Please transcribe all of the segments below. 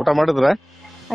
ಊಟ ಮಾಡಿದ್ರೆ?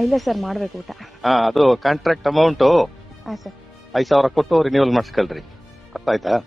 ಇಲ್ಲ ಸರ್ ಮಾಡ್ಬೇಕು ಊಟ. ಹಾ ಅದು ಕಾಂಟ್ರಾಕ್ಟ್ ಅಮೌಂಟ್ ಹಾ ಸರ್. ಐದ್ ಸಾವಿರ ಕೊಟ್ಟು ರಿನ್ಯೂವಲ್ ಮಾಡಿಸ್ಕೊಳ್ರಿ. ಅರ್ಥ ಆಯ್ತಾ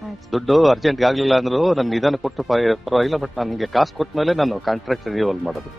ಹಾ ದುಡ್ಡು ಅರ್ಜೆಂಟ್ ಆಗ್ಲಿಲ್ಲ ಅಂದ್ರು ನನ್ ಇದನ್ನ ಕೊಟ್ಟು ಪರ- ಪರವಾಗಿಲ್ಲ ಬಟ್ ನನ್ಗೆ ಕಾಸ್ ಕೊಟ್ಟ ಮೇಲೆ ನಾನು ಕಾಂಟ್ರಾಕ್ಟ್ ರಿನ್ಯೂವಲ್ ಮಾಡೋದು.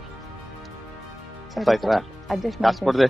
ಅರ್ಥ ಆಯ್ತಾ ಅಡ್ಜಸ್ಟ್ ಕಾಸು ಕೊಡದೆ.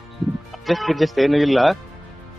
ಅಡ್ಜಸ್ಟ್ ಏನೂ ಇಲ್ಲ.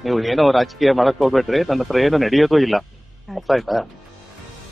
ನೀವು ಏನೋ ರಾಜಕೀಯ ಮಾಡಕ್ ಹೋಗ್ಬೇಡ್ರಿ. ನನ್ನ ಹತ್ರ ಏನು ನಡೆಯೋದು ಇಲ್ಲ. ಅರ್ಥ ಆಯ್ತಾ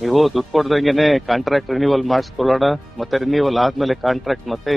ನೀವು ದುಡ್ಡು ಕೊಡ್ದಂಗೆನೆ ಕಾಂಟ್ರಾಕ್ಟ್ ರಿನ್ಯೂವಲ್ ಮಾಡಿಸ್ಕೊಳ್ಳೋಣ ಮತ್ತೆ ರಿನ್ಯೂವಲ್ ಆದ್ಮೇಲೆ ಕಾಂಟ್ರಾಕ್ಟ್ ಮತ್ತೆ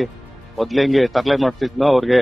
ಮೊದ್ಲೇಂಗೆ ತರಲೆ ಮಾಡ್ತಿದ್ನೋ ಅವ್ರಿಗೆ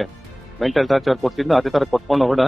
ಮೆಂಟಲ್ ಟಾರ್ಚರ್ ಕೊಡ್ತಿದ್ನೋ ಅದೇ ತರ ಕೊಟ್ಕೊಂಡು ಹೋಗೋಣ.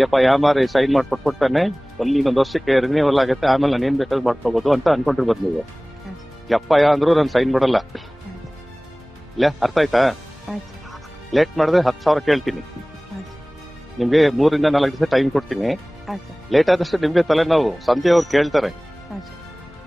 ಯಪ್ಪ ಯಾಮಾರಿ ಸೈನ್ ಮಾಡಿ ಕೊಟ್ಬಿಡ್ತಾನೆ. ಒಂದು ಇನ್ನೊಂದು ವರ್ಷಕ್ಕೆ ರಿನ್ಯೂವಲ್ ಆಗುತ್ತೆ. ಆಮೇಲೆ ನಾನು ಏನ್ ಬೇಕಾದ್ರೂ ಮಾಡ್ಕೋಬಹುದು ಅಂತ ಅನ್ಕೊಂಡಿರ್ಬೋದು ನೀವು. ಯಪ್ಪ ಯಾ ಅಂದ್ರು ನಾನು ಸೈನ್ ಮಾಡಲ್ಲ. ಇಲ್ಲ ಅರ್ಥ ಆಯ್ತಾ? ಲೇಟ್ ಮಾಡಿದ್ರೆ ಹತ್ತು ಸಾವಿರ ಕೇಳ್ತೀನಿ. ನಿಮ್ಗೆ ಮೂರಿಂದ ನಾಲ್ಕು ದಿವಸ ಟೈಮ್ ಕೊಡ್ತೀನಿ. ಲೇಟ್ ಆದಷ್ಟು ನಿಮ್ಗೆ ತಲೆನೋವು. ಸಂಜೆ ಅವ್ರು ಕೇಳ್ತಾರೆ.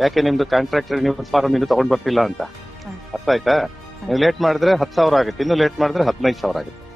ಯಾಕೆ ನಿಮ್ದು ಕಾಂಟ್ರಾಕ್ಟ್ ನೀವು ಫಾರ್ಮ್ ಇನ್ನು ತಗೊಂಡ್ ಬರ್ತಿಲ್ಲ ಅಂತ. ಅರ್ಥ ಆಯ್ತಾ? ನೀವು ಲೇಟ್ ಮಾಡಿದ್ರೆ ಹತ್ತು ಸಾವಿರ ಆಗುತ್ತೆ. ಇನ್ನು ಲೇಟ್ ಮಾಡಿದ್ರೆ ಹದಿನೈದು ಸಾವಿರ ಆಗುತ್ತೆ.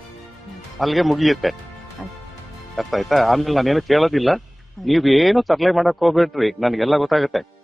ಅಲ್ಲಿಗೆ ಮುಗಿಯುತ್ತೆ. ಅರ್ಥ ಆಯ್ತಾ? ಆಮೇಲೆ ನಾನೇನು ಕೇಳೋದಿಲ್ಲ. ನೀವ್ ಏನು ತರಲೆ ಮಾಡಕ್ ಹೋಗ್ಬೇಡ್ರಿ. ನನ್ಗೆಲ್ಲ ಗೊತ್ತಾಗುತ್ತೆ.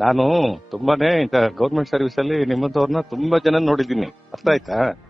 ನಾನು ತುಂಬಾನೇ ಇಂತ ಗೌರ್ಮೆಂಟ್ ಸರ್ವಿಸ್ ಅಲ್ಲಿ ನಿಮ್ಮಂತವ್ರನ್ನ ತುಂಬಾ ಜನ ನೋಡಿದ್ದೀನಿ. ಅರ್ಥ ಆಯ್ತಾ?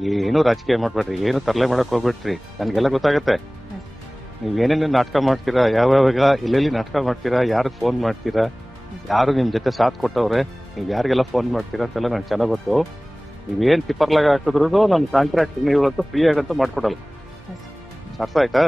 ಏನು ರಾಜಕೀಯ ಮಾಡ್ಬೇಡ್ರಿ. ಏನು ತರಲೆ ಮಾಡಕ್ ಹೋಗ್ಬೇಡ್ರಿ. ನನ್ಗೆಲ್ಲ ಗೊತ್ತಾಗತ್ತೆ. ನೀವ್ ಏನೇನು ನಾಟಕ ಮಾಡ್ತೀರಾ? ಯಾವ್ಯಾವಾಗ ಎಲ್ಲೆಲ್ಲಿ ನಾಟಕ ಮಾಡ್ತೀರಾ? ಯಾರು ಫೋನ್ ಮಾಡ್ತೀರಾ? ಯಾರು ನಿಮ್ ಜೊತೆ ಸಾಥ್ ಕೊಟ್ಟವ್ರೆ? ನೀವ್ ಯಾರಿಗೆಲ್ಲ ಫೋನ್ ಮಾಡ್ತೀರಾ ಅಂತೆಲ್ಲ ನಂಗೆ ಚೆನ್ನಾಗ್ ಗೊತ್ತು. ನೀವೇನ್ ಟಿಪ್ಪರ್ಲಾಗ ಹಾಕಿದ್ರು ನಮ್ ಕಾಂಟ್ರಾಕ್ಟ್ ನೀವಂತೂ ಫ್ರೀ ಆಗಂತೂ ಮಾಡ್ಕೊಡಲ್ಲ. ಅರ್ಥ ಆಯ್ತಾ?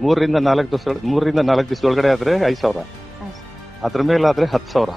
ಮೂರರಿಂದ ನಾಲ್ಕು ದಿವಸ ಮೂರರಿಂದ ನಾಲ್ಕು ದಿವಸ ಒಳಗಡೆ ಆದ್ರೆ ಐದ್ ಸಾವಿರ. ಅದ್ರ ಮೇಲಾದ್ರೆ ಹತ್ತು ಸಾವಿರ.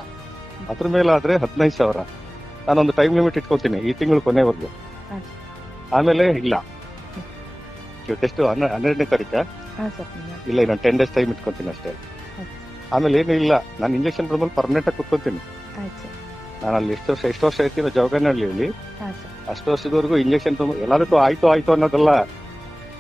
ಅದ್ರ ಮೇಲಾದ್ರೆ ಹದಿನೈದು ಸಾವಿರ. ನಾನೊಂದು ಟೈಮ್ ಲಿಮಿಟ್ ಇಟ್ಕೊತೀನಿ ಈ ತಿಂಗಳು ಕೊನೆವರೆಗೂ. ಆಮೇಲೆ ಇಲ್ಲ. ಇವತ್ತೆಷ್ಟು ಹನ್ನೆ- ಹನ್ನೆರಡನೇ ತಾರೀಕ? ಇಲ್ಲ ಇನ್ನೊಂದು ಟೆನ್ ಡೇಸ್ ಟೈಮ್ ಇಟ್ಕೊತೀನಿ ಅಷ್ಟೇ. ಆಮೇಲೆ ಏನು ಇಲ್ಲ ನಾನು ಇಂಜೆಕ್ಷನ್ ಬಂದ್ಮೇಲೆ ಪರ್ಮನೆಂಟ್ ಆಗಿ ಕುತ್ಕೊಂತೀನಿ. ನಾನು ಅಲ್ಲಿ ಎಷ್ಟು ವರ್ಷ ಎಷ್ಟು ವರ್ಷ ಆಯ್ತೀನೋ ಜವಗನಹಳ್ಳಿಯಲ್ಲಿ ಅಷ್ಟು ವರ್ಷದವರೆಗೂ ಇಂಜೆಕ್ಷನ್ ಎಲ್ಲದಕ್ಕೂ ಆಯ್ತು ಆಯ್ತು ಅನ್ನೋದಲ್ಲ.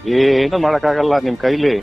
ಏನು ಮಾಡಕ್ಕಾಗಲ್ಲ ನಿಮ್ ಕೈಲಿ.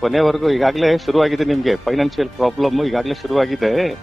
ಕೊನೆವರೆಗೂ ಈಗಾಗಲೇ ಶುರುವಾಗಿದೆ ನಿಮ್ಗೆ ಫೈನಾನ್ಷಿಯಲ್ ಪ್ರಾಬ್ಲಮ್ ಈಗಾಗಲೇ ಶುರುವಾಗಿದೆ.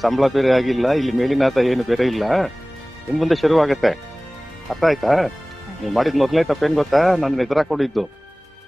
ಸಂಬಳ ಬೇರೆ ಆಗಿಲ್ಲ ಇಲ್ಲಿ ಮೇಲಿನಾದ ಏನು ಬೇರೆ ಇಲ್ಲ. ಇನ್ ಮುಂದೆ ಶುರುವಾಗತ್ತೆ. ಅರ್ಥ ಆಯ್ತಾ. ನೀವು ಮಾಡಿದ ಮೊದಲನೇ ತಪ್ಪೇನ್ ಗೊತ್ತಾ? ನನ್ನ ಎದುರಾಕೊಂಡಿದ್ದು.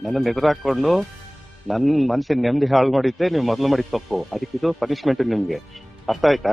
ನನ್ನ ಎದುರಾಕೊಂಡು ನನ್ ಮನಸ್ಸಿನ ನೆಮ್ಮದಿ ಹಾಳು ಮಾಡಿದ್ದೆ ನೀವು ಮೊದಲು ಮಾಡಿದ ತಪ್ಪು. ಅದಕ್ಕೆ ಇದು ಪನಿಷ್ಮೆಂಟ್ ನಿಮ್ಗೆ. ಅರ್ಥ ಆಯ್ತಾ?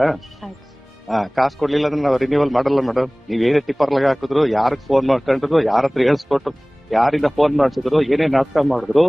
ಹಾ ಕಾಸು ಕೊಡ್ಲಿಲ್ಲ ಅಂದ್ರೆ ನಾವು ರಿನ್ಯೂವಲ್ ಮಾಡಲ್ಲ ಮೇಡಮ್ ನೀವ್ ಏನೇ ಟಿಪ್ಪರ್ಲಾಗ ಹಾಕಿದ್ರು ಯಾರಿಗೆ ಫೋನ್ ಮಾಡ್ಕೊಂಡ್ರು ಯಾರ ಹತ್ರ ಹೇಳ್ಸ್ಕೊಟ್ರು ಯಾರಿಂದ ಫೋನ್ ಮಾಡ್ಸಿದ್ರು ಏನೇ ನಾಟಕ ಮಾಡಿದ್ರು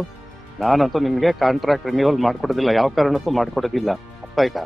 ನಾನಂತೂ ನಿಮ್ಗೆ ಕಾಂಟ್ರಾಕ್ಟ್ ರಿನ್ಯೂವಲ್ ಮಾಡ್ಕೊಡೋದಿಲ್ಲ. ಯಾವ ಕಾರಣಕ್ಕೂ ಮಾಡ್ಕೊಡೋದಿಲ್ಲ. ಅರ್ಥ ಆಯ್ತಾ?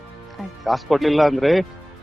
ಕಾಸ್ ಕೊಡ್ಲಿಲ್ಲ ಅಂದ್ರೆ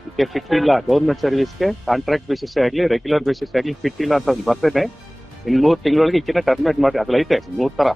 ಇದಕ್ಕೆ ಫಿಟ್ ಇಲ್ಲ. ಗೌರ್ಮೆಂಟ್ ಸರ್ವಿಸ್ಗೆ ಕಾಂಟ್ರಾಕ್ಟ್ ಬೇಸಿಸ್ ಆಗ್ಲಿ ರೆಗ್ಯುಲರ್ ಬೇಸಿಸ್ ಆಗ್ಲಿ ಫಿಟ್ ಇಲ್ಲ ಅಂತ ಬರ್ತೇನೆ. ಇನ್ ಮೂರ್ ತಿಂಗಳೊಳಗೆ ಈಕಿನ ಟರ್ಮಿನೇಟ್ ಮಾಡಿ ಅದ್ಲೈತೆ ಮೂರ್ ತರ.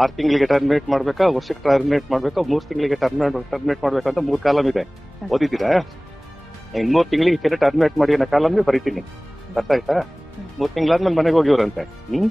ಆರ್ ತಿಂಗಳಿಗೆ ಟರ್ಮಿನೇಟ್ ಮಾಡ್ಬೇಕಾ ವರ್ಷಕ್ಕೆ ಟರ್ಮಿನೇಟ್ ಮಾಡ್ಬೇಕಾ ಮೂರ್ ತಿಂಗಳಿಗೆ ಟರ್ಮಿನೇಟ್ ಟರ್ಮಿನೇಟ್ ಮಾಡ್ಬೇಕಂತ ಮೂರ್ ಕಾಲಂ ಇದೆ. ಓದಿದ್ದೀರಾ? ಇನ್ ಮೂರ್ ತಿಂಗಳಿಗೆ ಕೆಲ ಟರ್ಮಿನೇಟ್ ಮಾಡಿ ಅನ್ನೋ ಕಾಲಮ್ಗೆ ಬರಿತೀನಿ. ಅರ್ಥ ಆಯ್ತಾ? ಮೂರ್ ತಿಂಗಳಾದ್ಮೇಲೆ ಮನೆಗೆ ಹೋಗಿವ್ರಂತೆ. ಹ್ಮ್?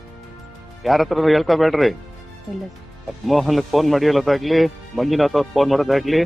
ಯಾರ ಹತ್ರ ಹೇಳ್ಕೋಬೇಡ್ರಿ. ಮೋಹನ್ ಫೋನ್ ಮಾಡಿ ಹೇಳೋದಾಗ್ಲಿ ಮಂಜುನಾಥ್ ಅವ್ರು ಫೋನ್ ಮಾಡೋದಾಗ್ಲಿ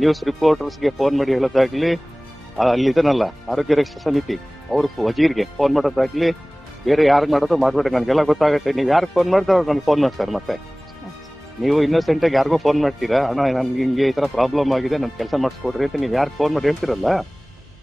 ನ್ಯೂಸ್ ರಿಪೋರ್ಟರ್ಸ್ಗೆ ಫೋನ್ ಮಾಡಿ ಹೇಳೋದಾಗ್ಲಿ ಅಲ್ಲಿ ಇದನ್ನಲ್ಲ ಆರೋಗ್ಯ ರಕ್ಷಾ ಸಮಿತಿ ಅವ್ರ ವಜೀರ್ಗೆ ಫೋನ್ ಮಾಡೋದಾಗ್ಲಿ ಬೇರೆ ಯಾರು ಮಾಡೋದು ಮಾಡ್ಬೇಡಿ ನನ್ಗೆಲ್ಲ ಗೊತ್ತಾಗುತ್ತೆ. ನೀವ್ ಯಾರು ಫೋನ್ ಮಾಡಿದ್ರೆ ಅವ್ರು ನನ್ಗೆ ಫೋನ್ ಮಾಡ್ತಾರೆ ಮತ್ತೆ. ನೀವು ಇನ್ನೋಸೆಂಟ್ ಆಗಿ ಯಾರಿಗೋ ಫೋನ್ ಮಾಡ್ತೀರಾ? ಅಣ್ಣ ನನ್ಗೆ ಹಿಂಗೆ ಈ ತರ ಪ್ರಾಬ್ಲಮ್ ಆಗಿದೆ ನನ್ ಕೆಲಸ ಮಾಡಿಸ್ಕೊಡ್ರಿ ಅಂತ ನೀವ್ ಯಾರು ಫೋನ್ ಮಾಡಿ ಹೇಳ್ತಿರಲ್ಲ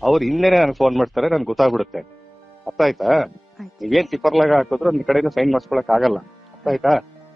ಅವ್ರು ಇನ್ನೇನೆ ನನ್ಗೆ ಫೋನ್ ಮಾಡ್ತಾರೆ ನನ್ಗೆ ಗೊತ್ತಾಗ್ಬಿಡುತ್ತೆ. ಅರ್ಥ ಆಯ್ತಾ? ಏನ್ ನೀವೇನ್ ಟಿಪ್ಪರ್ಲಾಗ ಹಾಕಿದ್ರು ನಿಮ್ ಕಡೆಯಿಂದ ಸೈನ್ ಮಾಡಿಸ್ಕೊಳಕ್ ಆಗಲ್ಲ. ಅರ್ಥ ಆಯ್ತಾ?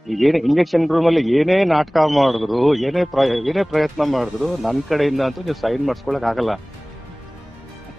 ಈಗೇನೇ ಇಂಜೆಕ್ಷನ್ ರೂಮ್ ಅಲ್ಲಿ ಏನೇ ನಾಟಕ ಮಾಡಿದ್ರು ಏನೇ ಏನೇ ಪ್ರಯತ್ನ ಮಾಡಿದ್ರು ನನ್ ಕಡೆಯಿಂದ ಅಂತೂ ನೀವು ಸೈನ್ ಮಾಡಿಸ್ಕೊಳಕ್ ಆಗಲ್ಲ.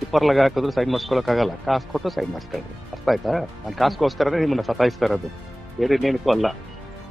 ಟಿಪ್ಪರ್ಲಾಗ ಹಾಕಿದ್ರು ಸೈನ್ ಮಾಡಿಸ್ಕೊಳಕ್ ಆಗಲ್ಲ. ಕಾಸು ಕೊಟ್ಟು ಸೈನ್ ಮಾಡಿಸ್ಕೊಳ್ಳಿ ಅರ್ಥ ಆಯ್ತಾ? ನಾನು ಕಾಸ್ಗೋಸ್ಕರನೇ ನಿಮ್ಮನ್ನ ಸತಾಯಿಸ್ತಾ ಇರೋದು. ಬೇರೆ ಇನ್ನೇನಕ್ಕೂ ಅಲ್ಲ.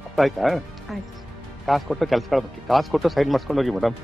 ಅರ್ಥ ಆಯ್ತು? ಕಾಸು ಕೊಟ್ಟು ಕೆಲ್ಸಕ್ಕೆ ಕಾಸು ಕೊಟ್ಟು ಸೈನ್ ಮಾಡ್ಸ್ಕೊಂಡು ಹೋಗಿ ಮೇಡಮ್.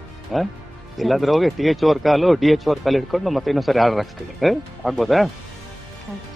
ಇಲ್ಲಾದ್ರೂ ಹೋಗಿ T H O call D H O call ಇಟ್ಕೊಂಡು ಮತ್ತೆ ಇನ್ನೊಂದ್ಸರಿ ಆರ್ಡರ್ ಹಾಕ್ಸ್ಕೊಳ್ಳಿ ಹ? ಆಗ್ಬೋದಾ?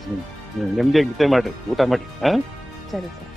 ಹ್ಮ್. ನೆಮ್ಮದಿಯಾಗಿ ನಿದ್ದೆ ಮಾಡ್ರಿ. ಊಟ ಮಾಡಿ. ಹಾ? ಸರಿ ಸರ್.